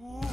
Ooh.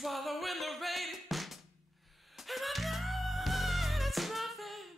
swallowing the rain. And I know it's nothing.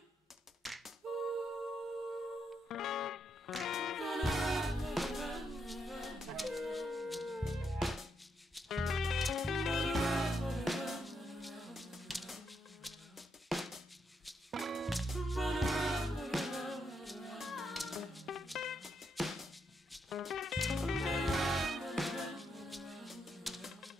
Run around.